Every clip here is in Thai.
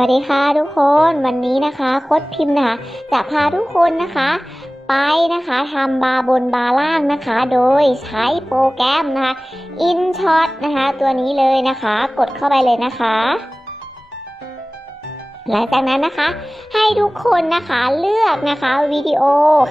วัสดีค่ะทุกคนวันนี้นะคะโค้ดพิมพ์นะคะจะพาทุกคนนะคะ ไปนะคะทำบาร์บนบาร์ล่างนะคะ โดยใช้โปรแกรมนะคะ InShot นะคะ ตัวนี้เลยนะคะ กดเข้าไปเลยนะคะหลังจากนั้นนะคะ ให้ทุกคนนะคะเลือกนะคะวิดีโอ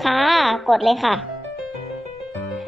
ค่ะ กดเลยค่ะ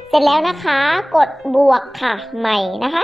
เสร็จแล้วนะคะ กดบวกค่ะใหม่นะคะ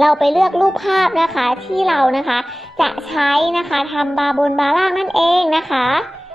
เราไปเลือกรูปภาพนะคะที่เรานะคะ จะใช้นะคะทำบาร์บนบาร์ล่างนั่นเองนะคะ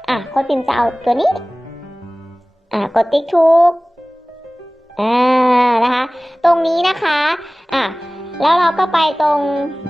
อะโค้ดพิมจะเอาตัวนี้ อะกดติ๊กถูกอ่านะคะ ตรงนี้นะคะอะแล้วเราก็ไปตรง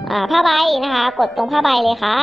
อ่าผ้าใบนะคะ กดตรงผ้าใบเลยค่ะ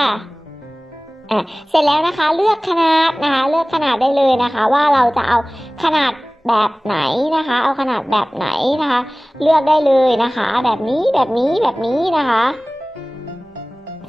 อะเสร็จแล้วนะคะเลือกขนาดนะคะ เลือกขนาดได้เลยนะคะ ว่าเราจะเอาขนาด แบบไหนนะคะ เอาขนาดแบบไหนนะคะ เลือกได้เลยนะคะ แบบนี้แบบนี้แบบนี้นะคะ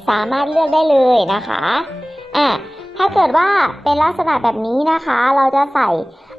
สามารถเลือกได้เลยนะคะอะถ้าเกิดว่าเป็นลักษณะแบบนี้นะคะ เราจะใส่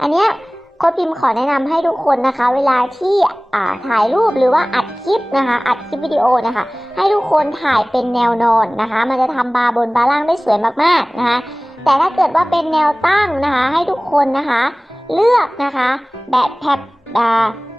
อันเนี้ยโค้ดพิมพ์ขอแนะนำให้ทุกคนนะคะ เวลาที่อ่าถ่ายรูปหรือว่าอัดคลิปนะคะ อัดคลิปวิดีโอนะคะ ให้ทุกคนถ่ายเป็นแนวนอนนะคะ มันจะทำบาร์บนบาร์ล่างได้สวยมากๆนะคะ แต่ถ้าเกิดว่าเป็นแนวตั้งนะคะ ให้ทุกคนนะคะ เลือกนะคะแบบแพล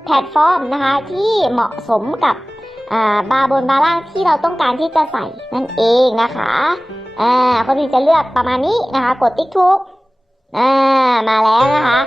แพลตฟอร์มนะคะที่เหมาะสมกับบาร์บนบาร์ล่างที่เราต้องการที่จะใส่นั่นเองนะคะอ่าคนที่จะเลือกประมาณนี้นะคะ กดติ๊กทุกอ่ามาแล้วนะคะ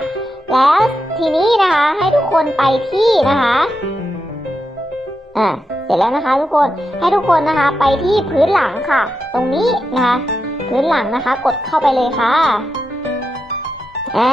แล้วทีนี้นะคะให้ทุกคนไปที่นะคะอ่าเสร็จแล้วนะคะ ทุกคนให้ทุกคนนะคะไปที่พื้นหลังค่ะ ตรงนี้นะคะ พื้นหลังนะคะ กดเข้าไปเลยค่ะอ่า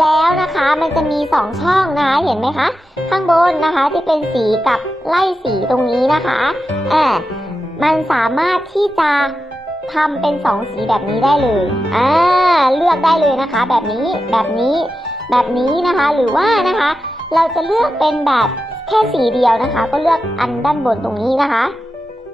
แล้วนะคะมันจะมีสองช่องนะคะเห็นไหมคะข้างบนนะคะที่เป็นสีกับไล่สีตรงนี้นะคะอ่ามันสามารถที่จะทำเป็นสองสีแบบนี้ได้เลยอ่าเลือกได้เลยนะคะ แบบนี้แบบนี้แบบนี้นะคะหรือว่านะคะ เราจะเลือกเป็นแบบแค่สีเดียวนะคะ ก็เลือกอันด้านบนตรงนี้นะคะ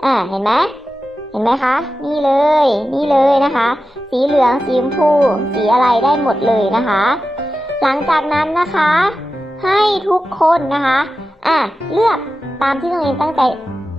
อ่าเห็นไหมเห็นไหมคะ นี่เลย นี่เลยนะคะ สีเหลือง สีชมพู สีอะไรได้หมดเลยนะคะ หลังจากนั้นนะคะ ให้ทุกคนนะคะอะเลือกตามที่ตัวเองตั้งใจ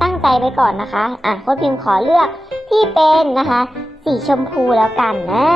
ตั้งใจไปก่อนนะคะอะโค้ชพิมพ์ขอเลือกที่เป็นนะคะ สีชมพูแล้วกันนะ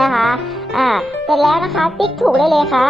นะคะอะเสร็จแล้วนะคะ ติ๊กถูกได้เลยค่ะ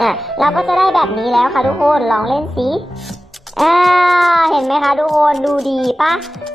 อะเราก็จะได้แบบนี้แล้วค่ะทุกคนลองเล่นสิอ่าเห็นไหมคะทุกคนดูดีปะ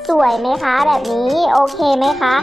สวยไหมคะ แบบนี้โอเคไหมคะ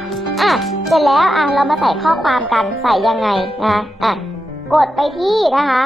อะเสร็จแล้วอะเรามาใส่ข้อความกันใส่ยังไงนะอะ กดไปที่นะคะ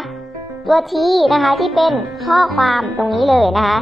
ตัวที่นะคะที่เป็นข้อความตรงนี้เลยนะคะ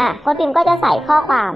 อะโค้ดพิมพ์ก็จะใส่ข้อความ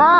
ก็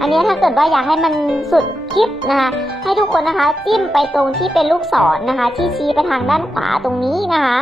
อันนี้ถ้าเกิดว่าอยากให้มันสุดคลิปนะคะให้ทุกคนนะคะ จิ้มไปตรงที่เป็นลูกศรนะคะ ที่ชี้ไปทางด้านขวาตรงนี้นะคะ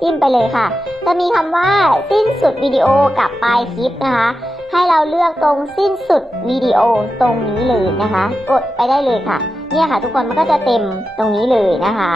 จิ้มไปเลยค่ะ จะมีคำว่าสิ้นสุดวิดีโอกับปลายคลิปนะคะ ให้เราเลือกตรงสิ้นสุดวิดีโอตรงนี้เลยนะคะ กดไปได้เลยค่ะ เนี่ยค่ะ ทุกคนมันก็จะเต็มตรงนี้เลยนะคะ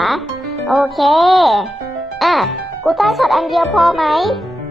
โอเคอะกูต้าช็อตอันเดียวพอไหม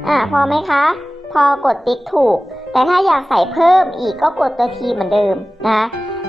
อะพอไหมคะ พอกดติ๊กถูก แต่ถ้าอยากใส่เพิ่มอีกก็กดตัวทีเหมือนเดิมนะ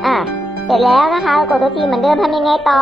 อะเสร็จแล้วนะคะ กดตัวทีเหมือนเดิมทำยังไงต่อ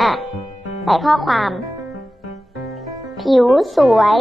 อะใส่ข้อความ ผิวสวย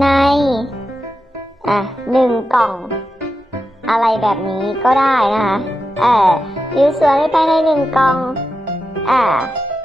ในอะหนึ่งกล่อง อะไรแบบนี้ก็ได้นะคะเออผิวสวยไปในหนึ่งกล่องอ่า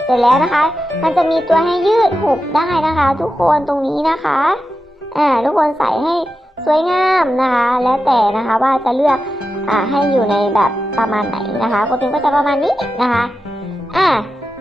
เสร็จแล้วนะคะ มันจะมีตัวให้ยืดหุบได้นะคะ ทุกคนตรงนี้นะคะ อ่าทุกคนใส่ให้สวยงามนะคะ แล้วแต่นะคะว่าจะเลือกอ่าให้อยู่ในแบบประมาณไหนนะคะโปรตีนก็จะประมาณนี้นะคะอ่า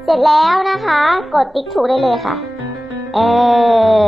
เสร็จแล้วนะคะ กดติ๊กถูกได้เลยค่ะ เออ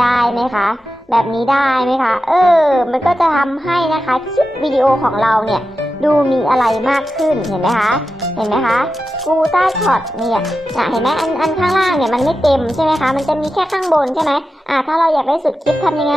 ได้ไหมคะแบบนี้ได้ไหมคะ เออ มันก็จะทำให้นะคะคลิปวิดีโอของเราเนี่ย ดูมีอะไรมากขึ้นเห็นไหมคะ เห็นไหมคะกูต้าช็อตเนี่ยน่ะเห็นไหมอันอันข้างล่างเนี่ยมันไม่เต็มใช่ไหมคะ มันจะมีแค่ข้างบนใช่ไหมอ่าถ้าเราอยากได้สุดคลิปทำยังไง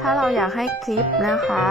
ถ้าเราอยากให้คลิปนะคะ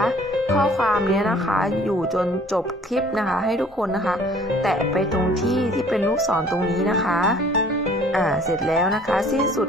ข้อความเนี้ยนะคะอยู่จนจบคลิปนะคะ ให้ทุกคนนะคะ แตะไปตรงที่ที่เป็นลูกศรตรงนี้นะคะอ่าเสร็จแล้วนะคะ สิ้นสุด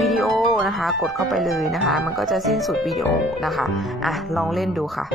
วิดีโอนะคะ กดเข้าไปเลยนะคะ มันก็จะสิ้นสุดวิดีโอนะคะอะลองเล่นดูค่ะ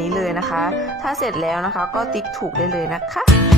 นี้เลยนะคะ ถ้าเสร็จแล้วนะคะก็ติ๊กถูกได้เลยนะคะ